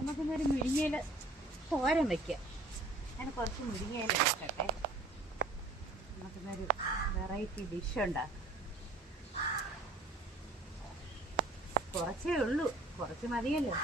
നമുക്കിന്നൊരു മുരിങ്ങയില തോരൻ വെക്കാം. ഞാൻ കുറച്ച് മുരിങ്ങയില വെക്കട്ടെ നമുക്കിന്നൊരു വെറൈറ്റി ഡിഷ് ഉണ്ടാക്കാം. കുറച്ചേ ഉള്ളൂ. കുറച്ച് മതിയല്ലോ.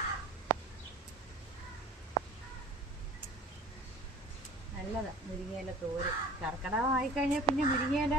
നല്ലതാ മുരിങ്ങയില തോരൻ. കർക്കിടകമായി കഴിഞ്ഞാൽ പിന്നെ മുരിങ്ങയില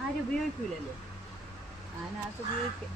ആരും ഉപയോഗിക്കൂലല്ലോ. ആനാസ് ഉപയോഗിക്കാം.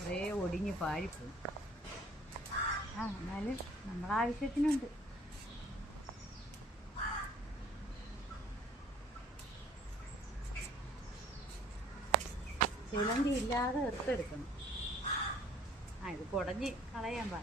കുറേ ഒടിഞ്ഞ് പാഴിപ്പോയി ആ ആവശ്യത്തിനുണ്ട്. ചിലന്തി ഇല്ലാതെ എടുത്തെടുക്കണം ആ ഇത് കുടഞ്ഞ് കളയാൻ പാ.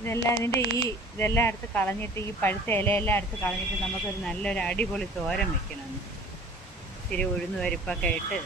ഇതെല്ലാം ഇതിന്റെ ഈ ഇതെല്ലാം എടുത്ത് കളഞ്ഞിട്ട് ഈ പഴുത്ത ഇലയെല്ലാം എടുത്ത് കളഞ്ഞിട്ട് നമുക്കൊരു നല്ലൊരു അടിപൊളി തോരൻ വെക്കണം ഇച്ചിരി ഉഴുന്ന് ഇട്ട്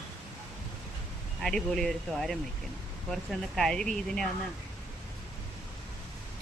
അടിപൊളി ഒരു തോരൻ വെക്കണം കുറച്ചൊന്ന് കഴുകി ഇതിനെ ഒന്ന്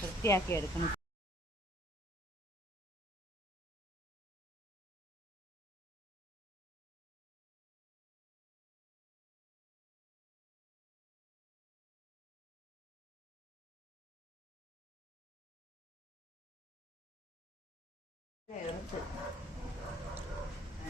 വൃത്തിയാക്കി എടുക്കണം.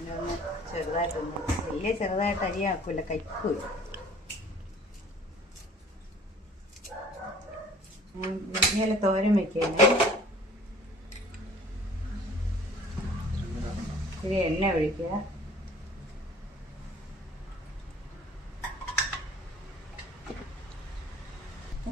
അതിനൊന്ന് ചെറുതായിട്ടൊന്ന് വലിയ ചെറുതായിട്ട് അരിയാക്കൂല കയ്ക്കൂല മുരിങ്ങയില തോരൻ ഇത്തിരി എണ്ണ ഒഴിക്കുക.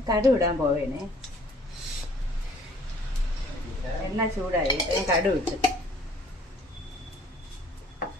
കടു ഇടാൻ പോവേണേ എണ്ണ ചൂടായി കടു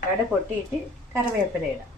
കട പൊട്ടിയിട്ട് കറിവേപ്പില ഇടാം.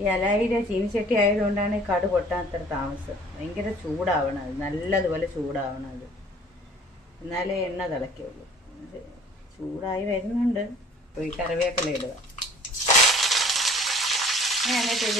ഈ അലായിര ചീനിച്ചട്ടി ആയതുകൊണ്ടാണ് ഈ കടു പൊട്ടാൻ അത്ര താമസം. ഭയങ്കര ചൂടാവണം അത് നല്ലതുപോലെ ചൂടാവണം അത്. എന്നാലേ എണ്ണ തിളയ്ക്കുള്ളൂ. ചൂടായി വരുന്നുണ്ട്. ഈ കറിവേപ്പില ഇടുക.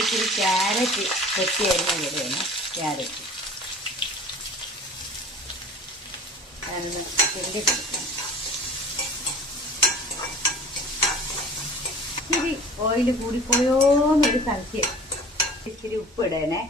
ഇച്ചിരി ക്യാരറ്റ് കൊത്തി അരിഞ്ഞ ഇടുകയാണ്. ക്യാരറ്റ്. ഞാനൊന്ന് കൊടുക്കാം. ഇച്ചിരി ഓയിൽ കൂടിപ്പോയോന്നൊരു സംശയം. ഇച്ചിരി ഉപ്പ് ഇടണേ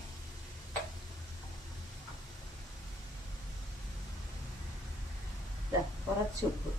കുറച്ച് ഉപ്പ്.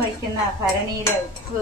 വയ്ക്കുന്ന ഭരണീര ഉപ്പ്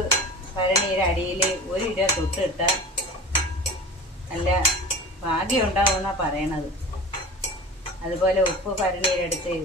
ഭരണീര അടിയിൽ ഒരു ഇര തൊട്ടിട്ടാൽ നല്ല ഭാഗ്യം ഉണ്ടാവുന്ന പറയണത്. അതുപോലെ ഉപ്പ് ഭരണീരെടുത്ത്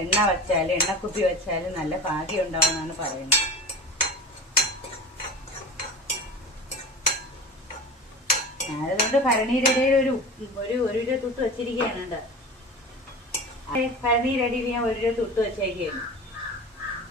എണ്ണ വച്ചാൽ എണ്ണക്കുപ്പി വച്ചാൽ നല്ല ഭാഗ്യം ഉണ്ടാവുമെന്നാണ് പറയുന്നത്. ഞാനതുകൊണ്ട് ഭരണീരടിയിൽ ഒരു ഒരു ഒരു രൂപ തൊട്ട് വെച്ചിരിക്കുകയാണ് കേട്ടോ. ഭരണീരടിയിൽ ഞാൻ ഒരു രൂപ തൊട്ട് വെച്ചേക്കുകയാണ്.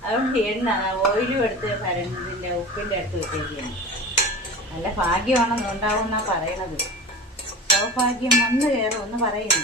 അതുകൊണ്ട് എണ്ണ ഓയിലും എടുത്ത് ഭരണത്തിന്റെ ഉപ്പിന്റെ അടുത്ത് വെച്ചേക്കുകയാണ്. നല്ല ഭാഗ്യമാണെന്ന് ഉണ്ടാവും എന്നാ പറയണത്. സൗഭാഗ്യം വന്നു കയറും എന്ന് പറയുന്നു.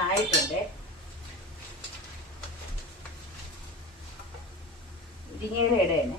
ഒന്നായിട്ടുണ്ട് ഇരിങ്ങയുടെ ഇടയാണ്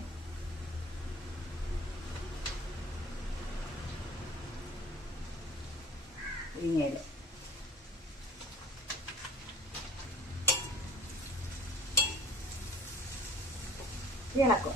ഇരിങ്ങയുടെ ഇളക്കും.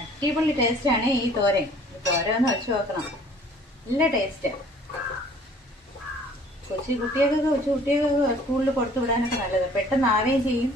അടിപൊളി ടേസ്റ്റാണ് ഈ തോരൻ ഒന്ന് വെച്ച് നോക്കണം. നല്ല ടേസ്റ്റാണ് കൊച്ചു കുട്ടികൾക്കൊക്കെ കൊച്ചു കുട്ടികൾക്കൊക്കെ സ്കൂളിൽ കൊടുത്തു വിടാനൊക്കെ നല്ലത്. പെട്ടെന്ന് ആവുകയും ചെയ്യും.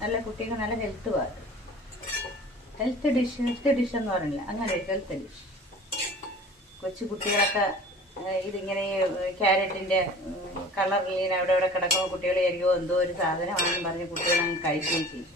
നല്ല കുട്ടികൾ നല്ല ഹെൽത്ത് പാട് ഹെൽത്ത് ഡിഷ് ഹെൽത്ത് ഡിഷ് എന്ന് പറഞ്ഞില്ല? അങ്ങനെ ഹെൽത്ത് ഡിഷ് കൊച്ചു കുട്ടികളൊക്കെ ഇതിങ്ങനെ ഇതിങ്ങനെ കളർ ലീൻ അവിടെ അവിടെ കിടക്കുമ്പോൾ കുട്ടികളെ എരിയോ എന്തോ ഒരു സാധനമാണെന്ന് പറഞ്ഞ് കുട്ടികളങ്ങ് കഴിക്കുകയും ചെയ്യും.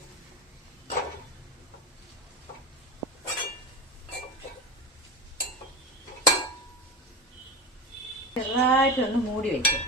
ചെറുതായിട്ടൊന്ന് മൂടി വയ്ക്കും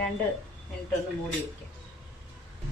രണ്ട് മിനിറ്റ് ഒന്ന് മൂടി വയ്ക്കാം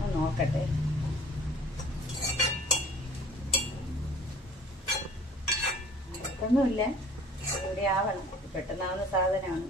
ഒന്ന് നോക്കട്ടെ. ഒന്നുമില്ല ഇവിടെ ആവണം. പെട്ടെന്നാവുന്ന സാധനമാണ്.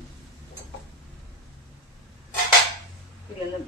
ഇതിലൊന്നും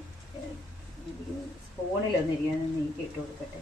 സ്പൂണിലൊന്നിരിക്കാനൊന്നും എനിക്ക് നീക്കി ഇട്ട് കൊടുക്കട്ടെ.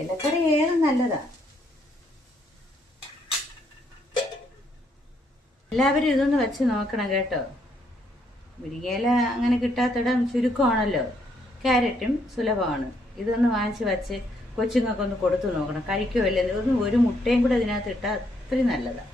ഇലക്കറി ഏറെ നല്ലതാ. എല്ലാവരും ഇതൊന്ന് വെച്ച് നോക്കണം കേട്ടോ. മുരിങ്ങയില അങ്ങനെ കിട്ടാത്തിടം ചുരുക്കമാണല്ലോ. ക്യാരറ്റും സുലഭമാണ്. ഇതൊന്ന് വാങ്ങിച്ച് വെച്ച് കൊച്ചുങ്ങൾക്ക് ഒന്ന് കൊടുത്തു നോക്കണം. കഴിക്കുമല്ലേ ഇതൊന്നും ഒരു മുട്ടയും കൂടെ ഇതിനകത്ത് ഇട്ടാൽ അത്രയും നല്ലതാണ്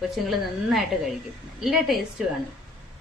കൊച്ചുങ്ങൾ നന്നായിട്ട് കഴിക്കും. നല്ല ടേസ്റ്റുമാണ്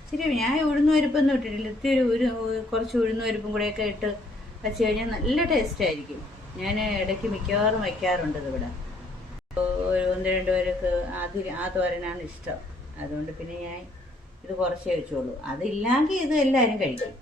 ശരി ഞാൻ ഉഴുന്ന പരിപ്പൊന്നും ഇട്ടിട്ടില്ല. ഇത്തിരി ഒരു കുറച്ച് ഉഴുന്ന പരിപ്പും കൂടെയൊക്കെ ഇട്ട് വെച്ച് കഴിഞ്ഞാൽ നല്ല ടേസ്റ്റ് ആയിരിക്കും. ഞാൻ ഇടയ്ക്ക് മിക്കവാറും വയ്ക്കാറുണ്ട് ഇതിവിടെ. ഒന്ന് രണ്ട് പേരൊക്കെ അതിൽ ആ തോരനാണ് ഇഷ്ടം. അതുകൊണ്ട് പിന്നെ ഞാൻ ഇത് കുറച്ചേ വെച്ചോളൂ. അതില്ലെങ്കിൽ ഇത് എല്ലാവരും കഴിക്കും.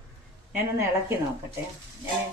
ഞാനൊന്ന് ഇളക്കി നോക്കട്ടെ. ഞാൻ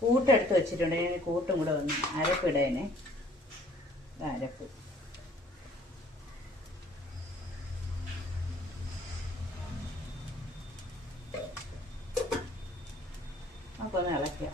കൂട്ടെടുത്ത് വെച്ചിട്ടുണ്ട്. ഞാൻ കൂട്ടും കൂടെ വന്ന് അരപ്പിടേനെ. അരപ്പ്. അപ്പോൾ ഒന്ന് ഇളക്കുക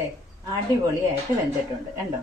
ദേ അടിപൊളിയായിട്ട് വെന്തിട്ടുണ്ട്. കണ്ടോ?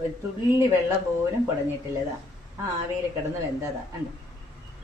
ഒരു തുള്ളി വെള്ളം പോലും കുടഞ്ഞിട്ടില്ലതാ. ആ ആവിയിൽ കിടന്ന് വെന്തതാ. കണ്ടോ?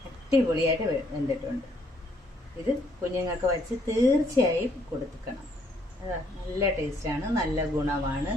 അടിപൊളിയായിട്ട് വെന്തിട്ടുണ്ട്. ഇത് കുഞ്ഞുങ്ങൾക്ക് വച്ച് തീർച്ചയായും കൊടുക്കണം. അതാ നല്ല ടേസ്റ്റാണ് നല്ല ഗുണമാണ്.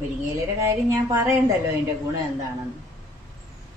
മുരിങ്ങയിലയുടെ കാര്യം ഞാൻ പറയണ്ടല്ലോ അതിന്റെ ഗുണം എന്താണെന്ന്.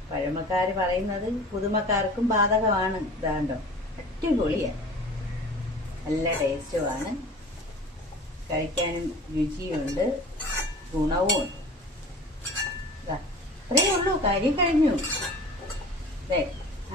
പഴമക്കാർ പറയുന്നത് പുതുമക്കാർക്കും ബാധകമാണ്. ഇതാണ്ടോ അടിപൊളിയാണ് നല്ല ടേസ്റ്റുമാണ്. കഴിക്കാനും രുചിയുണ്ട് ഗുണവും ഇത്രയേ ഉള്ളൂ. കാര്യം കഴിഞ്ഞു. ദേ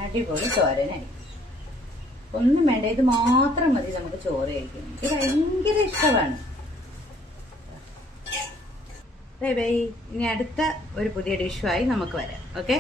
അടിപൊളി തോരനായി. ഒന്നും വേണ്ട ഇത് മാത്രം മതി നമുക്ക് ചോറ് കഴിക്കും എനിക്ക് ഭയങ്കര ഇഷ്ടമാണ്. ബൈ ബൈ ഇനി അടുത്ത ഒരു പുതിയ ഡിഷുമായി നമുക്ക് വരാം. ഓക്കെ?